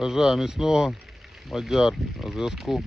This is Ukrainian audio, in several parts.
Бажаю міцного, Мадяр на зв'язку.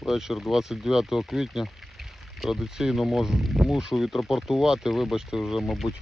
Вечір 29 квітня. Традиційно можу, мушу відрапортувати. Вибачте, вже, мабуть,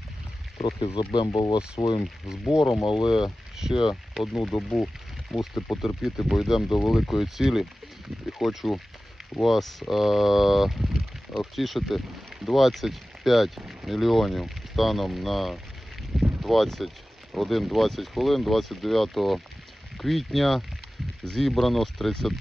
трохи забембав вас своїм збором, але ще одну добу мусите потерпіти, бо йдемо до великої цілі. І хочу вас е- втішити 25 мільйонів станом на 21-20 хвилин 29 квітня зібрано з 30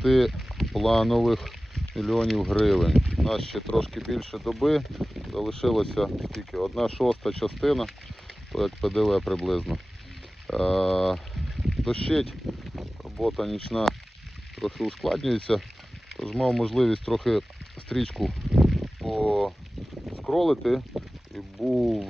планових мільйонів гривень. У нас ще трошки більше доби. Залишилося скільки? Одна шоста частина, то як ПДВ приблизно. Дощить, робота нічна трохи ускладнюється, тож мав можливість трохи стрічку поскролити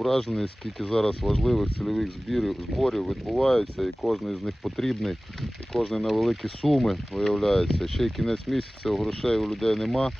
вражений, скільки зараз важливих цільових збірів, зборів відбувається, і кожен з них потрібний, і кожен на великі суми виявляється. Ще й кінець місяця, грошей у людей нема,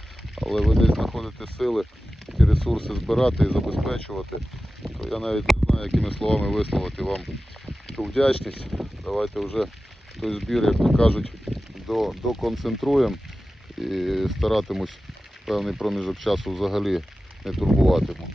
але ви десь знаходите сили ті ресурси збирати і забезпечувати. То я навіть не знаю, якими словами висловити вам ту вдячність. Давайте вже той збір, як то кажуть, до, доконцентруємо і старатимусь певний проміжок часу взагалі не турбуватиму.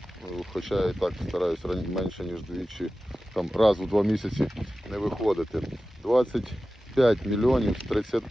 Хоча я і так стараюсь менше, ніж двічі, там раз у два місяці не виходити. 25 мільйонів з 30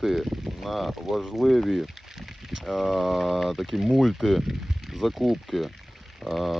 на важливі а, такі мульти закупки.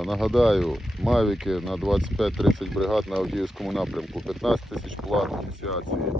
Нагадаю, Мавіки на 25-30 бригад на Авдіївському напрямку, 15 тисяч плат ініціації,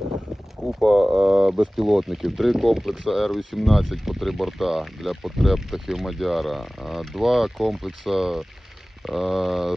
купа а, безпілотників, три комплекси Р-18 по три борта для потреб птахів Мадяра, а, два комплекси е,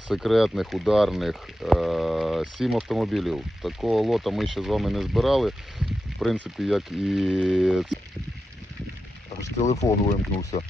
секретних, ударних, е, сім автомобілів. Такого лота ми ще з вами не збирали. В принципі, як і аж телефон вимкнувся е,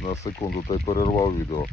на секунду та й перервав відео.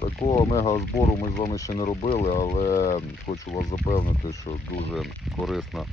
Такого мега збору ми з вами ще не робили, але хочу вас запевнити, що дуже корисна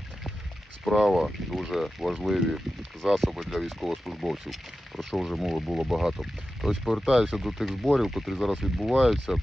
справа, дуже важливі засоби для військовослужбовців, про що вже мови було багато. Тобто повертаюся до тих зборів, які зараз відбуваються,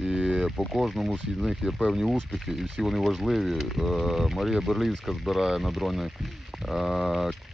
і по кожному з них є певні успіхи, і всі вони важливі. Е, Марія Берлінська збирає на дрони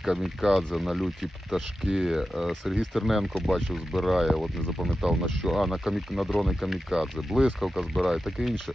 камікадзе, на люті пташки. Е, Сергій Стерненко бачив, збирає, от не запам'ятав на що, а на, камі... на дрони камікадзе, блискавка збирає, таке інше.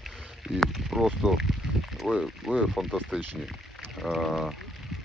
І просто ви, ви фантастичні. Е,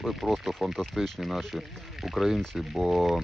Ви просто фантастичні наші українці, бо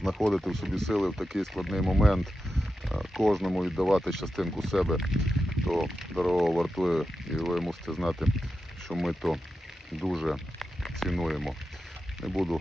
знаходити в собі сили в такий складний момент, е, кожному віддавати частинку себе, то дорого вартує. І ви мусите знати, що ми то дуже цінуємо. Не буду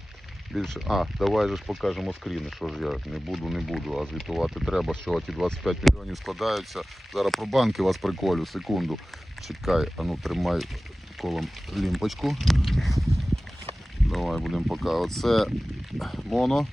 більше. А, давай же ж покажемо скріни. Що ж я не буду, не буду, а звітувати треба, чого ті 25 мільйонів складаються. Зараз про банки вас приколю, секунду. Чекай, а ну тримай колом лімпочку. Давай будемо поки. Оце моно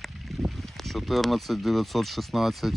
14916.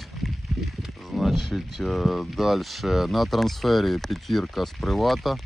Значить, далі на трансфері п'ятірка з привата.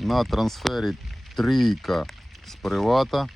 На трансфері трійка з привата.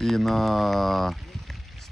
І на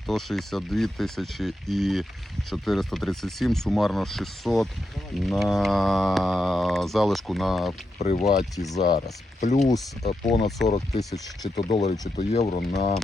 162 тисячі і 437, сумарно 600 на залишку на приваті зараз. Плюс понад 40 тисяч чи то доларів, чи то євро на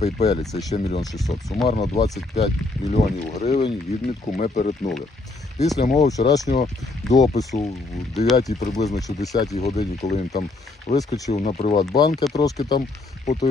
PayPal. Це ще мільйон 600. Сумарно 25 мільйонів гривень відмітку ми перетнули. Після мого вчорашнього допису в 9 приблизно чи в 10 годині, коли він там вискочив на Приватбанк, я трошки там по то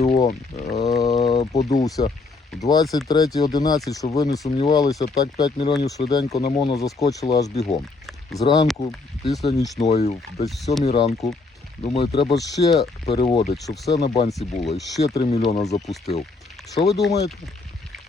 е- подувся. В 23.11, щоб ви не сумнівалися, так 5 мільйонів швиденько на моно заскочило аж бігом. Зранку, після нічної, десь в 7 ранку, думаю, треба ще переводити, щоб все на банці було. І ще 3 мільйона запустив. Що ви думаєте?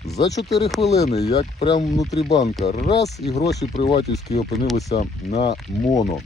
За 4 хвилини, як прямо внутрі банка, раз і гроші приватівські опинилися на моно.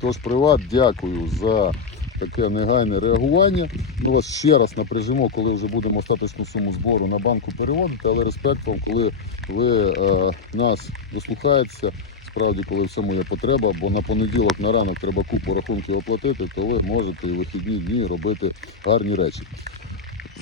Тож приват, дякую за таке негайне реагування. Ми вас ще раз напряжемо, коли вже будемо остаточну суму збору на банку переводити, але респект вам, коли ви е, нас дослухаєтеся. Справді, коли в цьому є потреба, бо на понеділок на ранок треба купу рахунків оплатити, то ви можете і вихідні дні робити гарні речі.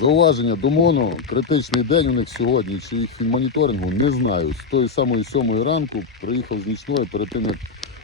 Зауваження до МОНО, критичний день у них сьогодні, чи їх фінмоніторингу, не знаю. З тої самої сьомої ранку приїхав з нічної, перед тим як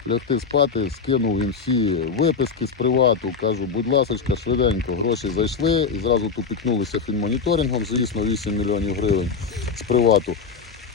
лягти спати, скинув їм всі виписки з привату. Кажу, будь ласка, швиденько, гроші зайшли і зразу тупікнулися фінмоніторингом, звісно, 8 мільйонів гривень з привату.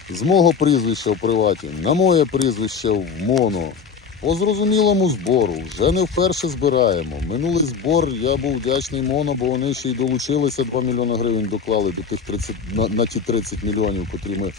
З мого прізвища в приваті, на моє прізвище в моно. По зрозумілому збору вже не вперше збираємо. Минулий збор я був вдячний моно, бо вони ще й долучилися 2 мільйони гривень доклали до тих 30, на, на ті 30 мільйонів, котрі ми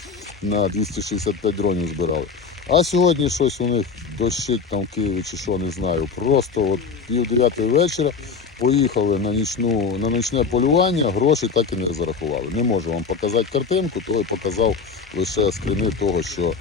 на 265 дронів збирали. А сьогодні щось у них дощить там в Києві чи що, не знаю. Просто от пів дев'ятої вечора поїхали на, нічну, на нічне полювання, гроші так і не зарахували. Не можу вам показати картинку, то я показав лише скріни того, що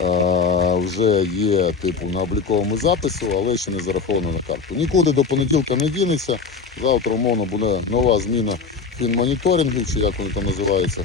а, вже є типу на обліковому запису, але ще не зараховано на карту. Нікуди до понеділка не дінеться. Завтра умовно буде нова зміна фінмоніторингів, чи як вони там називаються.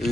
І,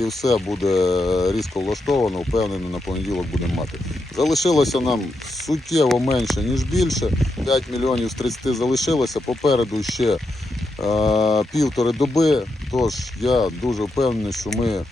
і все буде різко влаштовано, впевнений, на понеділок будемо мати. Залишилося нам суттєво менше, ніж більше. 5 мільйонів з 30 залишилося. Попереду ще е, півтори доби. Тож я дуже впевнений, що ми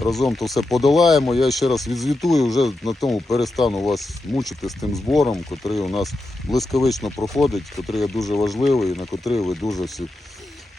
разом то все подолаємо. Я ще раз відзвітую, вже на тому перестану вас мучити з тим збором, який у нас блискавично проходить, який є дуже важливий і на котрий ви дуже всі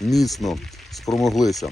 міцно спромоглися.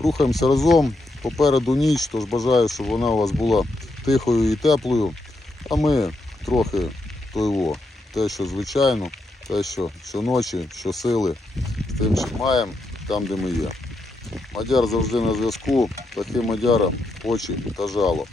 Рухаємося разом. Попереду ніч, тож бажаю, щоб вона у вас була тихою і теплою. А ми трохи тойво, те, що звичайно, те, що щоночі, щосили, з тим, що маємо, там, де ми є. Мадяр завжди на зв'язку, таки Мадяра очі та жало.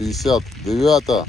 59-та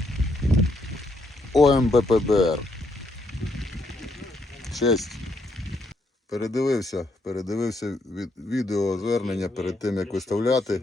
ОМБПБР. Честь. Передивився, передивився від, відео звернення перед тим, як виставляти,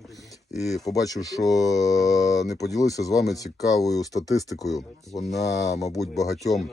і побачив, що не поділився з вами цікавою статистикою. Вона, мабуть, багатьом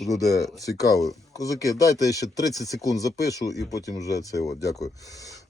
буде цікавою. Козаки, дайте я ще 30 секунд запишу і потім вже це. От, дякую.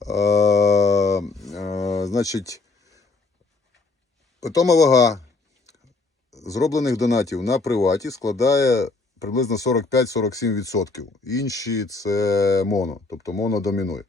А, а, значить, питома вага зроблених донатів на приваті складає приблизно 45-47%. Інші це моно, тобто моно домінує.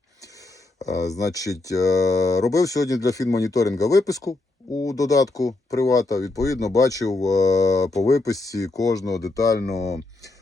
Е, Значить, е, робив сьогодні для фінмоніторинга виписку у додатку привата. Відповідно, бачив е, по виписці кожного детального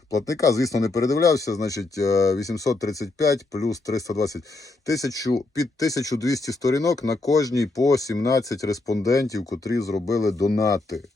платника. Звісно, не передивлявся. Значить, е, 835 плюс 320 тисячу під 1200 сторінок на кожній по 17 респондентів, котрі зробили донати.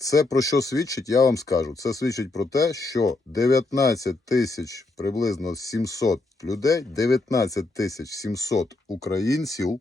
Це про що свідчить, я вам скажу. Це свідчить про те, що 19 тисяч приблизно 700 людей, 19 тисяч 700 українців,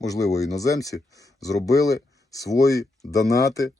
можливо, іноземці, зробили свої донати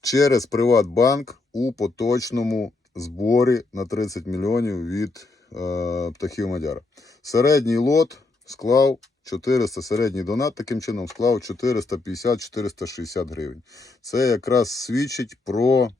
через Приватбанк у поточному зборі на 30 мільйонів від е, птахів Мадяра. Середній лот склав 400, середній донат таким чином склав 450-460 гривень. Це якраз свідчить про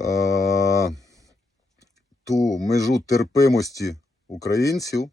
е, ту межу терпимості українців.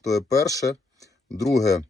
То є перше. Друге,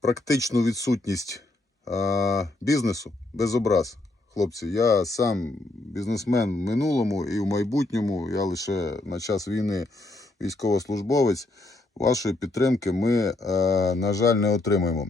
практичну відсутність е, бізнесу без образ. Хлопці, я сам бізнесмен в минулому і в майбутньому. Я лише на час війни військовослужбовець. Вашої підтримки ми, е, на жаль, не отримаємо.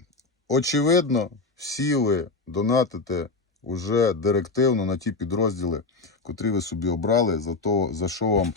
Очевидно, всі ви донатите уже директивно на ті підрозділи, котрі ви собі обрали, за, то, за що вам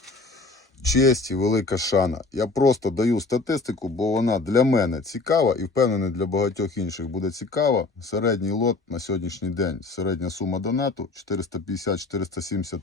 честь і велика шана. Я просто даю статистику, бо вона для мене цікава і впевнений для багатьох інших буде цікава. Середній лот на сьогоднішній день, середня сума донату 450-470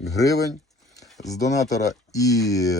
гривень з донатора і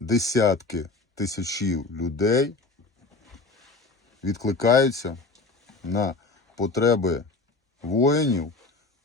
десятки тисячів людей відкликаються на потреби воїнів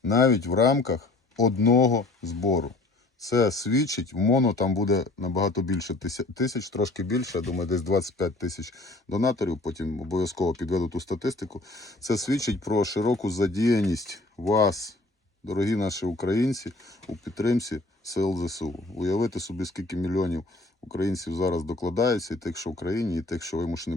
навіть в рамках одного збору. Це свідчить, в моно там буде набагато більше тисяч, трошки більше, я думаю, десь 25 тисяч донаторів, потім обов'язково підведу ту статистику. Це свідчить про широку задіяність вас, дорогі наші українці, у підтримці сил ЗСУ. Уявити собі, скільки мільйонів українців зараз докладаються, і тих, що в Україні, і тих, що вимушені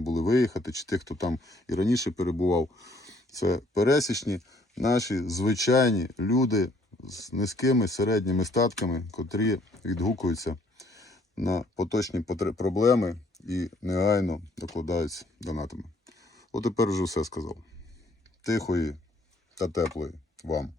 були виїхати, чи тих, хто там і раніше перебував. Це пересічні наші звичайні люди з низькими середніми статками, котрі відгукуються на поточні проблеми і негайно докладаються донатами. От тепер вже все сказав. Тихої та теплої вам.